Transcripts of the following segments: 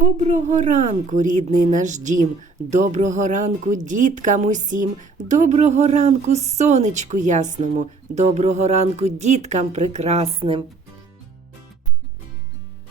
Доброго ранку, рідний наш дім, доброго ранку діткам усім, доброго ранку сонечку ясному, доброго ранку діткам прекрасним.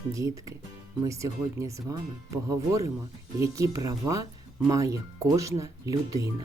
Дітки, ми сьогодні з вами поговоримо, які права має кожна людина.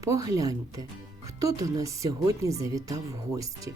Погляньте, хто до нас сьогодні завітав в гості.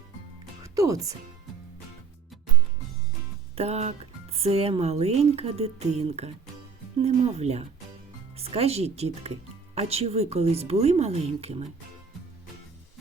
Хто це? Так, це маленька дитинка, немовля. Скажіть, дітки, а чи ви колись були маленькими?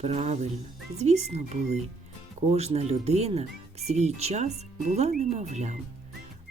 Правильно, звісно, були. Кожна людина в свій час була немовлям.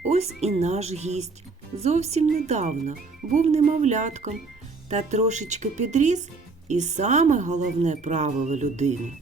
Ось і наш гість зовсім недавно був немовлятком та трошечки підріс. І саме головне правило людини,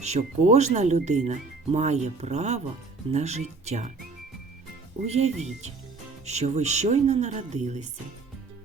що кожна людина має право на життя. Уявіть, що ви щойно народилися,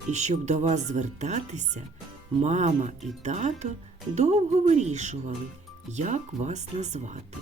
і щоб до вас звертатися, мама і тато довго вирішували, як вас назвати.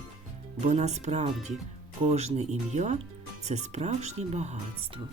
Бо насправді кожне ім'я це справжнє багатство.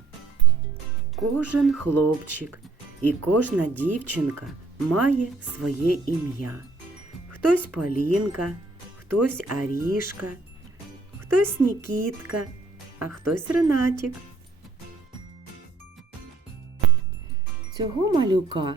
Кожен хлопчик і кожна дівчинка має своє ім'я. Хтось Полінка, хтось Арішка, хтось Нікітка, а хтось Ренатік. Цього малюка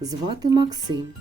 звати Максим.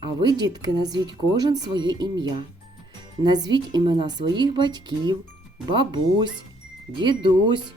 А ви, дітки, назвіть кожен своє ім'я. Назвіть імена своїх батьків, бабусь, дідусь.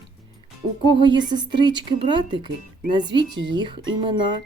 У кого є сестрички, братики, назвіть їх імена.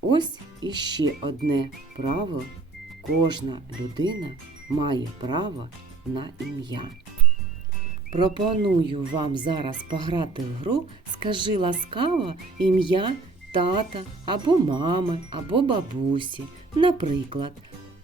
Ось іще одне правило. Кожна людина має право на ім'я. Пропоную вам зараз пограти в гру Скажи ласкаво ім'я тата або мами, або бабусі. Наприклад,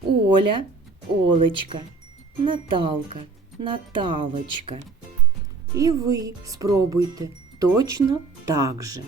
Оля, Олечка, Наталка, Наталочка. І ви спробуйте точно так же.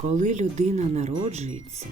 Коли людина народжується,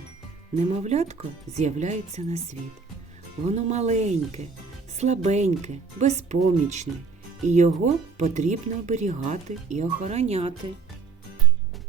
немовлятко з'являється на світ. Воно маленьке, слабеньке, безпомічне, і його потрібно оберігати і охороняти.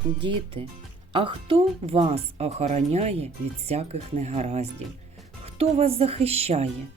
Діти, а хто вас охороняє від всяких негараздів? Хто вас захищає?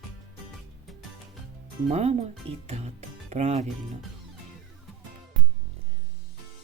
Мама і тато. Правильно.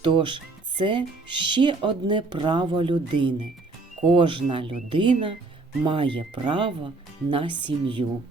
Тож це ще одне право людини. Кожна людина має право на сім'ю.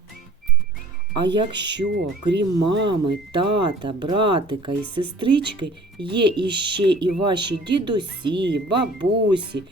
А якщо, крім мами, тата, братика і сестрички, є іще і ваші дідусі, бабусі,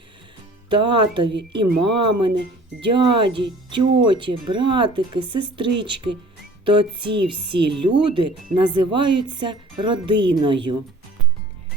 татові і мамини, дяді, тьоті, братики, сестрички, то ці всі люди називаються родиною.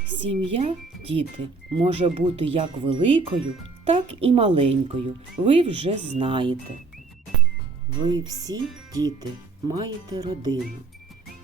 Сім'я, діти, може бути як великою, так і маленькою. Ви вже знаєте. Ви всі, діти, маєте родину.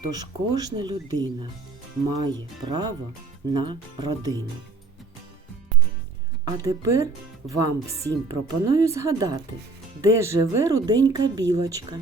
Тож кожна людина має право на родину. А тепер вам всім пропоную згадати, де живе руденька білочка.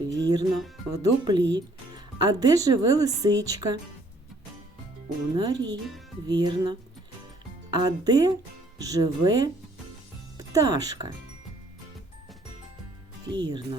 Вірно, в дуплі. А де живе лисичка? У норі, вірно. А де живе пташка? Вірно,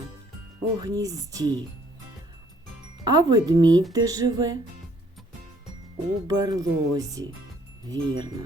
у гнізді. А ведмідь де живе? У берлозі, вірно.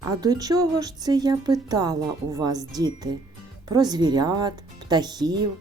А до чого ж це я питала у вас, діти? Про звірят, птахів,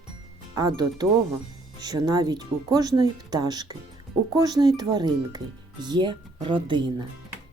а до того, що навіть у кожної пташки, у кожної тваринки є родина,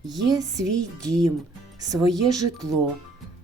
є свій дім, своє житло,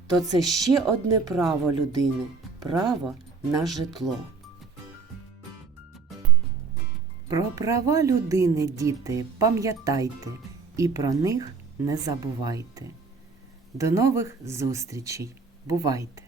то це ще одне право людини право на житло. Про права людини, діти, пам'ятайте і про них не забувайте. До нових зустрічей. Бувайте!